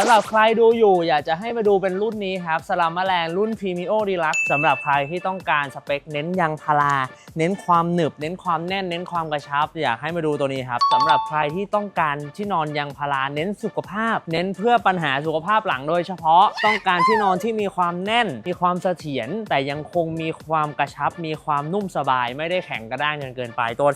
สำหรับใครดูอยู่ อยากจะให้มาดูเป็นรุ่นนี้ครับสลามแมลงรุ่น p r e m i o Deluxe สำหรับใครที่ต้องการสเปคเน้นยางพารา เน้นความหนึบ เน้นความแน่น เน้นความกระชับ อยากให้มาดูตัวนี้ครับสำหรับใครที่ต้องการที่นอนยางพารา เน้นสุขภาพ เน้นเพื่อปัญหาสุขภาพหลังโดยเฉพาะ ต้องการที่นอนที่มีความแน่น มีความเสถียร แต่ยังคงมีความกระชับ มีความนุ่มสบาย ไม่ได้แข็งกระด้างจนเกินไป ตัว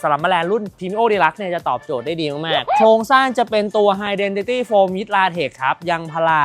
สลัมแมลงรุ่น p r e m i o Deluxe เนี่ยจะตอบโจทย์ได้ดีมากๆ โครงสร้างจะเป็นตัว High Density Foam Mid Latex ครับยางพารา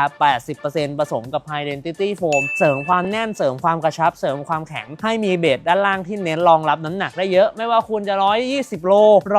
80%ผสมกับ High Density Foam เสริมความแน่นเสริมความกระชับ เสริมความแข็งให้มีเบสด้านล่างที่เน้นรองรับน้ำหนักได้เยอะ ไม่ว่าคุณจะ 120 โล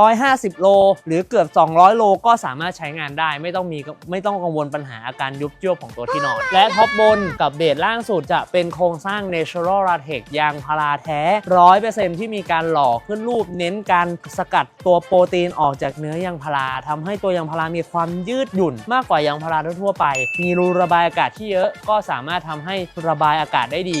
150 โล หรือเกือบ 200 โลก็สามารถใช้งานได้ ไม่ต้องมีไม่ต้องกังวลปัญหาอาการยุบยวบของตัวที่นอน และท็อปบนกับเบสล่างสุดจะเป็นโครงสร้าง Natural Latex ยางพาราแท้ 100%ที่มีการหล่อขึ้นรูปเน้นการสกัดตัวโปรตีนออกจากเนื้อยางพาราทำให้ตัวยางพารามีความยืดหยุ่นมากกว่ายางพาราทั่วไป มีรูระบายอากาศที่เยอะ ก็สามารถทำให้ระบายอากาศได้ดี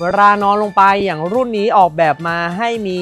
เวลานอนลงไปอย่างรุ่นนี้ออกแบบมาให้มี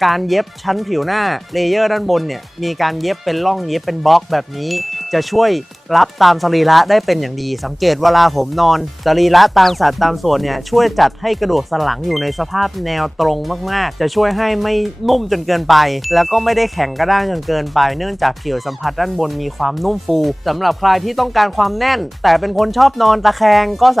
การเย็บชั้นผิวหน้าเลเยอร์ด้านบนเนี่ยมีการเย็บเป็นร่องเย็บเป็นบล็อกแบบนี้ จะช่วยรับตามสรีระได้เป็นอย่างดี สังเกตเวลาผมนอน สรีระตามสัดตามส่วนเนี่ยช่วยจัดให้กระดูกสันหลังอยู่ในสภาพแนวตรงมาก ๆ จะช่วยให้ไม่นุ่มจนเกินไป แล้วก็ไม่ได้แข็งกระด้างจนเกินไป เนื่องจากผิวสัมผัสด้านบนมีความนุ่มฟูสำหรับใครที่ต้องการความแน่น แต่เป็นคนชอบนอนตะแคงก็ส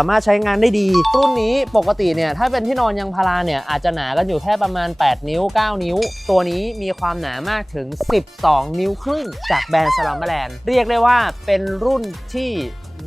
ามารถใช้งานได้ดี รุ่นนี้ปกติเนี่ยถ้าเป็นที่นอนยางพาราเนี่ยอาจจะหนากันอยู่แค่ประมาณ 8 นิ้ว 9 นิ้ว ตัวนี้มีความหนามากถึง 12 นิ้วครึ่งจากแบรนด์สลามแลนด์เรียกได้ว่าเป็นรุ่นที่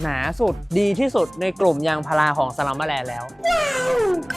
หนาสุดดีที่สุดในกลุ่มยางพาราของสลามแลนด์แล้ว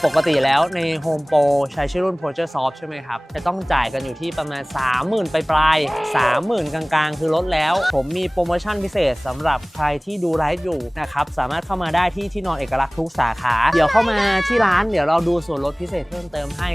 ปกติแล้วใน Home Pro ใช้ชื่อรุ่น p o r t e r Soft ใช่ไหมครับ จะต้องจ่ายกันอยู่ที่ประมาณ 30,000 ไปปลายๆ30,000 กลางๆ คือลดแล้ว ผมมีโปรโมชั่นพิเศษสำหรับใครที่ดูไลฟ์อยู่นะครับ สามารถเข้ามาได้ที่ที่นอนเอกลักษณ์ทุกสาขา เดี๋ยวเข้ามาที่ร้านเดี๋ยวเราดูส่วนลดพิเศษเพิ่มเติมให้